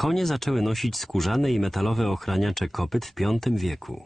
Konie zaczęły nosić skórzane i metalowe ochraniacze kopyt w V wieku.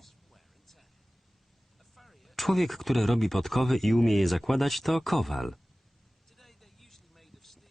Człowiek, który robi podkowy i umie je zakładać, to kowal.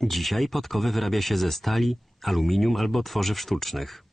Dzisiaj podkowy wyrabia się ze stali, aluminium albo tworzyw sztucznych.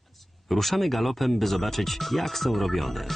Ruszamy galopem, by zobaczyć, jak są robione.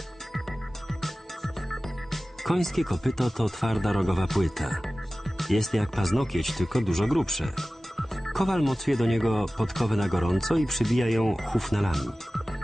Końskie kopyto to twarda rogowa płyta. Jest jak paznokieć, tylko dużo grubsze. Kowal mocuje do niego podkowy na gorąco i przybija ją hufnalami.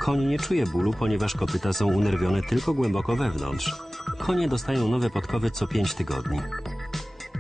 Koń nie czuje bólu, ponieważ kopyta są unerwione tylko głęboko wewnątrz. Konie dostają nowe podkowy co 5 tygodni.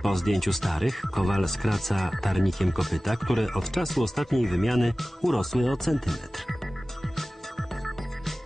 Po zdjęciu starych, kowal skraca tarnikiem kopyta, które od czasu ostatniej wymiany urosły o centymetr.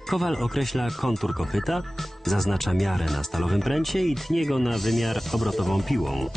Kowal określa kontur kopyta, zaznacza miarę na stalowym pręcie i tnie go na wymiar obrotową piłą.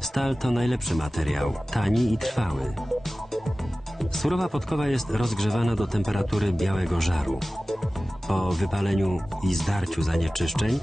Stal to najlepszy materiał, tani i trwały. Surowa podkowa jest rozgrzewana do temperatury białego żaru. Po wypaleniu i zdarciu zanieczyszczeń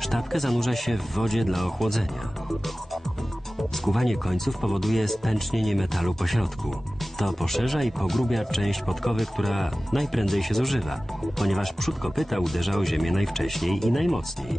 sztabkę zanurza się w wodzie dla ochłodzenia. Skuwanie końców powoduje spęcznienie metalu po środku. To poszerza i pogrubia część podkowy, która najprędzej się zużywa, ponieważ przód kopyta uderza o ziemię najwcześniej i najmocniej.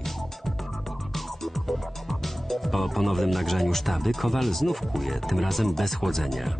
Po ponownym nagrzaniu sztaby kowal znów kuje, tym razem bez chłodzenia.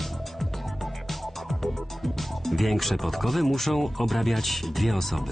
Większe podkowy muszą obrabiać dwie osoby,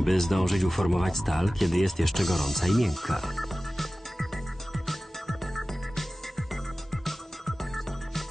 by zdążyć uformować stal, kiedy jest jeszcze gorąca i miękka.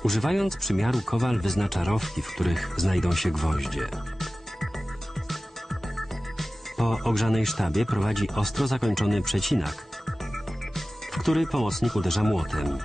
Używając przymiaru kowal wyznacza rowki, w których znajdą się gwoździe. Po ogrzanej sztabie prowadzi ostro zakończony przecinak, w który pomocnik uderza młotem.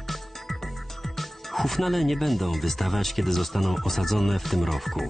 Hufnale nie będą wystawać, kiedy zostaną osadzone w tym rowku.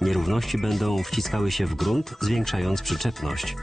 Nierówności będą wciskały się w grunt, zwiększając przyczepność.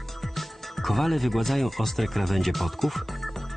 Kowale wygładzają ostre krawędzie podków,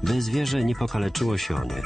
by zwierzę nie pokaleczyło się o nie.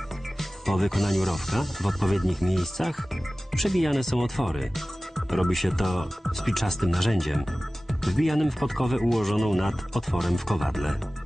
Po wykonaniu rowka w odpowiednich miejscach przebijane są otwory. Robi się to spiczastym narzędziem, wbijanym w podkowę ułożoną nad otworem w kowadle.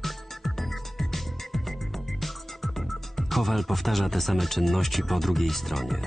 Kowal powtarza te same czynności po drugiej stronie.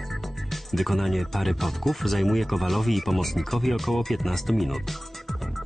Wykonanie pary podków zajmuje kowalowi i pomocnikowi około 15 minut.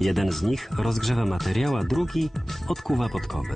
Jeden z nich rozgrzewa materiał, a drugi odkuwa podkowy.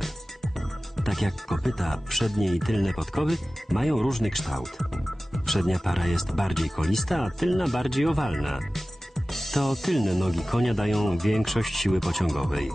Tak jak kopyta, przednie i tylne podkowy mają różny kształt. Przednia para jest bardziej kolista, a tylna bardziej owalna. To tylne nogi konia dają większość siły pociągowej.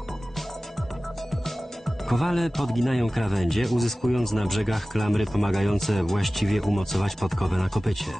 Kowale podginają krawędzie, uzyskując na brzegach klamry pomagające właściwie umocować podkowę na kopycie.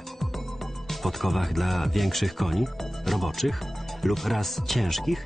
W podkowach dla większych koni, roboczych lub raz ciężkich,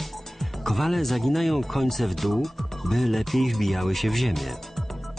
kowale zaginają końce w dół, by lepiej wbijały się w ziemię.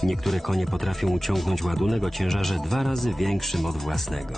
Niektóre konie potrafią uciągnąć ładunek o ciężarze dwa razy większym od własnego.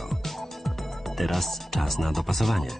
Teraz czas na dopasowanie.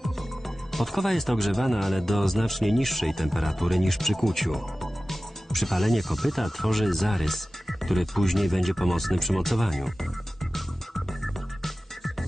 Podkowa jest ogrzewana, ale do znacznie niższej temperatury niż przy kuciu. Przypalenie kopyta tworzy zarys, który później będzie pomocny przy mocowaniu.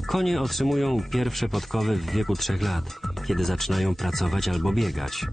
Konie otrzymują pierwsze podkowy w wieku 3 lat, kiedy zaczynają pracować albo biegać.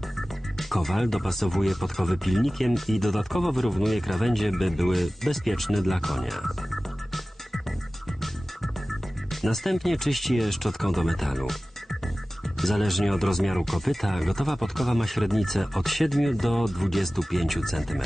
Kowal dopasowuje podkowy pilnikiem i dodatkowo wyrównuje krawędzie, by były bezpieczne dla konia. Następnie czyści je szczotką do metalu. Zależnie od rozmiaru kopyta, gotowa podkowa ma średnicę od 7 do 25 cm.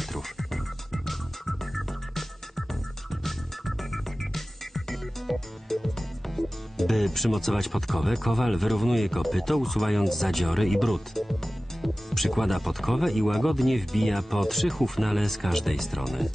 By przymocować podkowę, kowal wyrównuje kopyto, usuwając zadziory i brud. Przykłada podkowę i łagodnie wbija po trzy hufnale z każdej strony.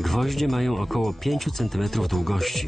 Gwoździe mają około 5 cm długości.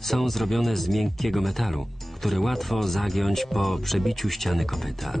Są zrobione z miękkiego metalu, który łatwo zagiąć po przebiciu ściany kopyta.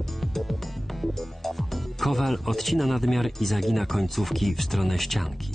Kowal odcina nadmiar i zagina końcówki w stronę ścianki.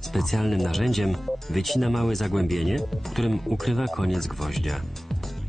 Specjalnym narzędziem wycina małe zagłębienie, w którym ukrywa koniec gwoździa.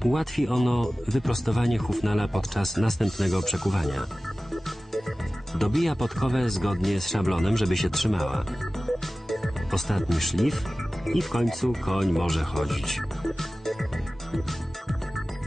Ułatwi ono wyprostowanie hufnala podczas następnego przekuwania. Dobija podkowę zgodnie z szablonem, żeby się trzymała. Ostatni szlif i w końcu koń może chodzić.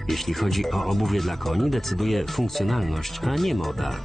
Jeśli chodzi o obuwie dla koni, decyduje funkcjonalność, a nie moda.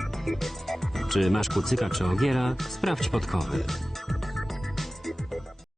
Czy masz kucyka czy ogiera? Sprawdź podkowy.